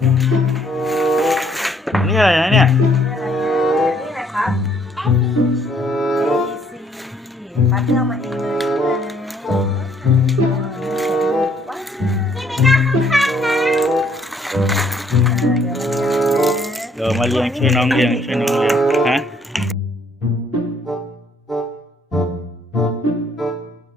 นี่อะไรนะเนี่ย นี่อะไรครับ A B C ปัดเลือกมาเองเลยว้าวที่ไม่ได้ข้างๆนะเดี๋ยวเดี๋ยวมาเรียงช่วยน้องเรียงช่วยน้องเรียงฮะ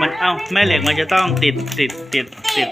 มันเอ้าแม่เหล็กมันจะต้องติดติดติดติด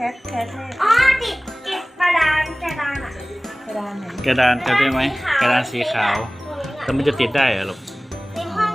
แคทแคทให้อ๋อติดติดกระดานกระดานอะกระดานไหนกระดานจะได้ไหมกระดานสีขาวตรงนี้แต่มันจะติดได้เหรอลูกในห้อง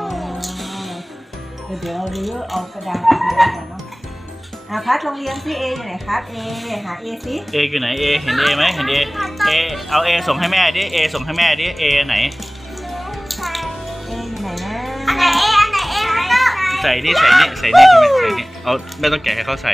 เดี๋ยวเดี๋ยวเราดูเอากระดานไปเรียงกันเนาะอะพัดลองเรียงซิ A อยู่ไหนครับ A หา A ซิเออยู่ไหนเอเห็นเอไหมเห็นเอเอเอาเอส่งให้แม่ดิเอส่งให้แม่ดิเอไหนใส่ A อยู่ไหนนะอันไหนเออันไหนเอฮันเตอร์ใส่นี่ใส่นี่ใส่นี่ใช่ไหมใส่นี่เอาไม่ต้องแกะให้เขาใส่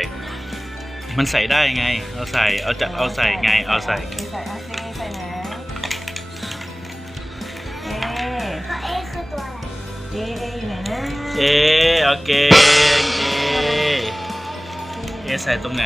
มันใส่ได้ไง เอาใส่ เอาจะเอาใส่ไง เอาใส่เอใส่เอาเซใส่ไหน A ก็เอคือตัวอะไร A A อยู่ไหนนะเอโอเคเอเอใส่ตรงไหน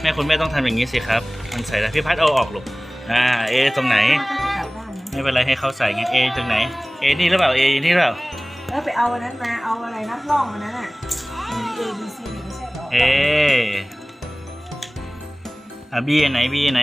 แม่คุณแม่ต้องทำอย่างนี้สิครับ มันใส่ได้พี่พัดเอาออกลูกอ่าเอตรงไหนมันก็จะกลับด้านนะไม่เป็นไรให้เขาใส่ไงเอตรงไหนเอนี่หรือเปล่าเอนี่หรือเปล่าแล้วไปเอาอันนั้นมาเอาอะไรนับร่องอันนั้นอะ A B C ไม่ใช่เหรอเอ อะบีไหนบีไหน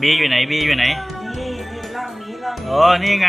บีอยู่ไหนบีอยู่ไหนนี่นี่ร่องนี้ร่องนี้โอ้นี่ไง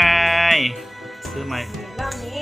ซื้อไหมนี่ร่องนี้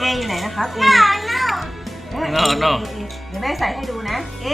A อยู่ไหนนะครับ A อ่า no เอ้ย No, no. A, A, A เดี๋ยวแม่ใส่ให้ดูนะ A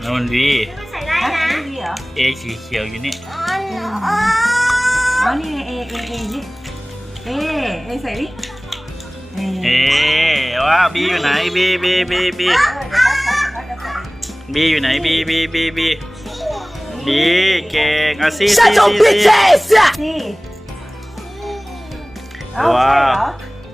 แล้วมันบีไม่ใส่ได้ฮะนะนี่ดีเหรอเอสีเขียวอยู่นี่อ๋อ no อ๋ออ๋อนี่ไง A A A นี่ A A ใส่ดิ A เอว้าวบีอยู่ไหนบีบีบีบีเออเดี๋ยวพัดพัดพัดจะใส่บีอยู่ไหนบีบีบีบีบีเก่งอะซีซี Shut your ซี bitch ซี ass up! สิเอ้าว้า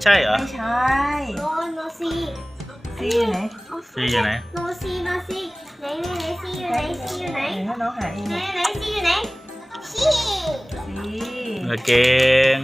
ใช่เหรวอใช่เหรอไม่ใช่โนโนซีซีอยู่ไหนซีอยู่ไหนโนซีโนซีไหนไหนไหนซีอยู่ไหนซีอยู่ไหนเดี๋ยวให้น้องหาเองไหนนะไหนซีอยู่ไหนซีซีเออเก่ง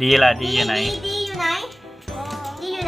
ดีล่ะดีอยู่ไหนดีอยู่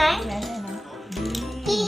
ไหนดีอยู่ไหนไหนไหนไหนดี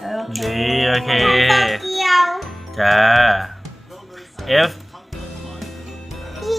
เออโอเคดีโอเคโตเกียวจ้า F อี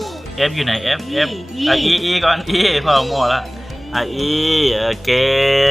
F อยู่ไหน F F อะ E E ก่อน E พอหมดละอะ E เออเก่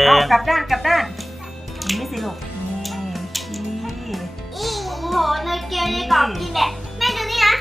เอางกลับด้านกลับด้านนี่สิลูกนี่ซีอีโอ้โหเนยเกียวในกล่องกินแบบแม่ดูนี่นะ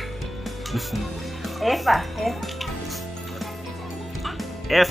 เอฟอะ F F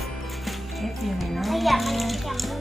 F อยู่ไหนนะ ขยับมันขยับมัน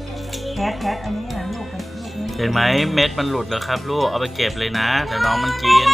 แคทแคทอันนี้นะลูกกับลูกนี้เห็นไหมเม็ดมันหลุดแล้วครับ ลูกเอาไปเก็บเลยนะเดี๋ยวน้องมันกิน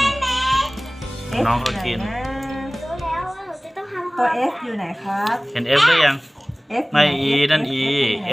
F น้องเขากินอยู่ไหะรู้แล้วว่าหนูจะต้องทำตัว F อยู่ไหนครับเห็น F หรือยัง F ไม่อยู่ E หนั่น E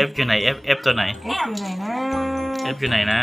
F F อยู่ไหน F F ตัวไหน F อยู่ไหนนะ F อยู่ไหนนะ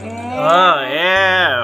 F เออ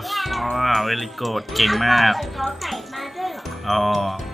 F อ๋อ very good เก่งมากเขาไก่มาด้วยเหรออ๋อ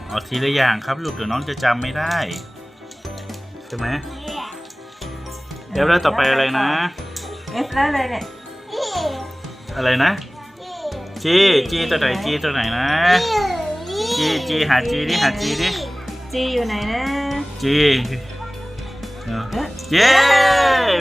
เอาทีละอย่างครับลูกเดี๋ยวน้องจะจำไม่ได้ใช่ไหม F แล้วต่อไปอะไรนะ F แล้วเลยเนี่ย อะไรนะ G G ตัวไหน G ตัวไหนนะ G G หา G ดิหา G ดิ G อยู่ไหนนะ G เออเอ๊ะเย้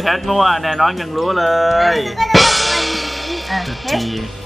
แพทมัวแน่น้องยังรู้เลยก็จะเป็นวันนี้อะตัว H G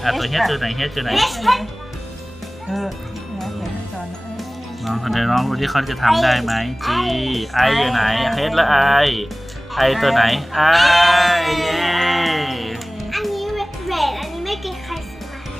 อะตัว H ตัวไหน H ตัวไหน H อยู่ไหนเออ น้องคนใดน้องรู้ที่เขาจะทำได้ไหม G I อยู่ไหน H และ I I ตัวไหน I เย้อันนี้เวทเวทอันนี้ไม่กินใครซื้อมาให้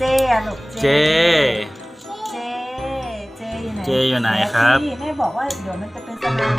J อะลูก J J J อยู่ไหน J อยู่ไหนครับนี่แม่บอกว่าเดี๋ยวมันจะเป็นสนาม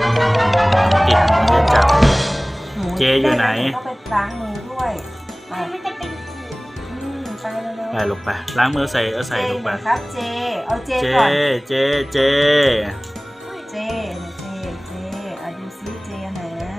ติดมันจะจับนู J อยู่ไหน ต้องไปล้างมือด้วยไปมันจะเป็นกีบอืม ไปเร็วๆไปลงไป ล้างมือใส่เอาใส่ลงไป J นะครับ J เอา J J ก่อน J J J เนี่ย J J อะดูซิ J อันไหนนะ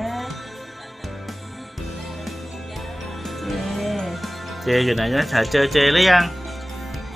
J J อยู่ไหนนะฉาเจอ J หรือยัง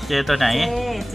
J ตัวไหน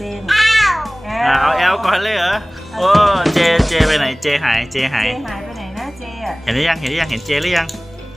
J J อ้าวอะเอา L ก่อนเลยเหรอ โอ้ J J ไปไหน J หาย J หาย J หายไปไหนนะ J อะเห็นหรือยัง เห็นหรือยัง เห็น J หรือยัง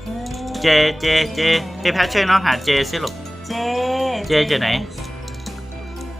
อืม J J J พี่แพทช่วยน้องหา J สิลูก J J อยู่ไหน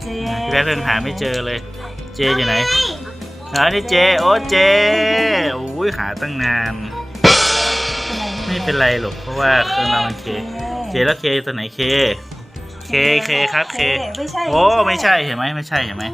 เจพี่แพทย์ยังหาไม่เจอเลย เจอยู่ไหนอ๋อนี่เจ โอ้เจโอ้ยหาตั้งนาน ไม่เป็นไรหรอกเพราะว่าเครื่องเรามันเคเคแล้วเคตัวไหนเค เคเคครับเคไม่ใช่โอ้ไม่ใช่เห็นไหมไม่ใช่เห็นไหม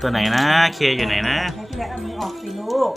ตัวไหนนะเคอยู่ไหนนะให้พี่แพทย์เอามือออกสิลูก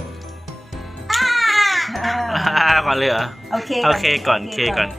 อ่าอ่าก่อนเลยเหรอโอเคโอเคก่อนเคก่อน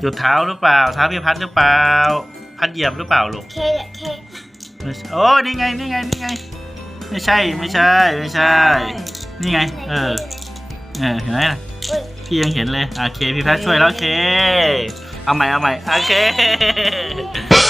เคก่อนจุดเท้าหรือเปล่า เท้าพี่พัดหรือเปล่า พัดเหยียบหรือเปล่าลูกเคเคไม่ใช่โอ้นี่ไงนี่ไงนี่ไง ไม่ใช่ไม่ใช่ไม่ใช่ นี่ไง เออเออเห็นไหมล่ะอุ้ยพี่ยังเห็นเลยโอเคพี่แพทย์ช่วยแล้วโอเค เอาใหม่เอาใหม่โอเค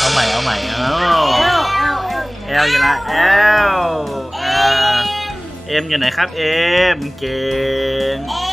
เอาใหม่เอาใหม่เอาเอลเอลเอลอยู่ไหนเอลอยู่นะเอลอ่า เอ็มอยู่ไหนครับเอ็มเก่งเอ็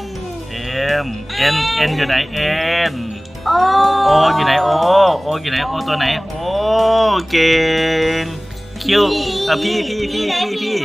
นเอ็ม เอ็นเอ็นอยู่ไหนเอ็นโอโออยู่ไหนโอโออยู่ไหนโอตัวไหนโอเก่งคิวอะพี่พี่พี่พี่พี่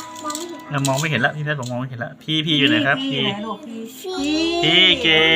อะมองไม่เห็นเรามองไม่เห็นละพี่แพทย์บอกมองไม่เห็นละพี่พี่อยู่ไหนครับพี่พี่อยู่ไหนลูกพี่พี่เก่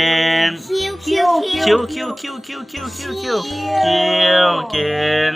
งคิวคิวคิวคิวคิวคิวคิวคิวคิวคิวเก่ง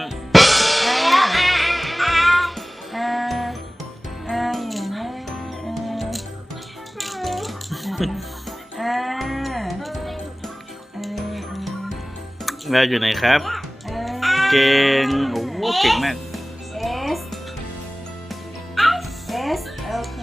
อ่าอ่าอ่าอ่าแมวอยู่ไหนครับอ่าเก่ง โอ้โหเก่งมาก S S โอเค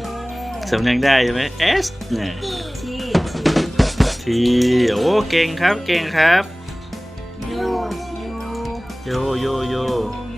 สำเนียงได้ใช่ไหม S เนี่ย T T ทีโอ้เก่งครับเก่งครับ U U โยโยโย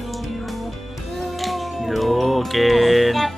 U U โยเก่งกับ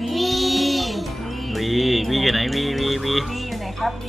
V วีวีอยู่ไหนวีวีวี V อยู่ไหน ครับ V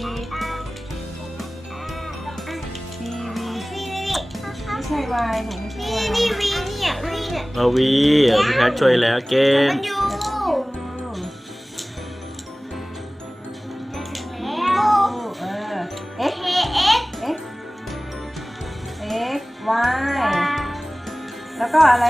V V นี่นี่ไม่ใช่ Y หนูไม่ใช่นี่นี่วีเนี่ยวีเนี่ยเอาวีเออพี่แพทช่วยแล้วเก่งมันอยู่แล้วเออ X เคเอ็ก X X Y แล้วก็อะไร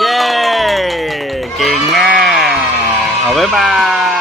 เย้ เก่งมากเอาบ๊ายบาย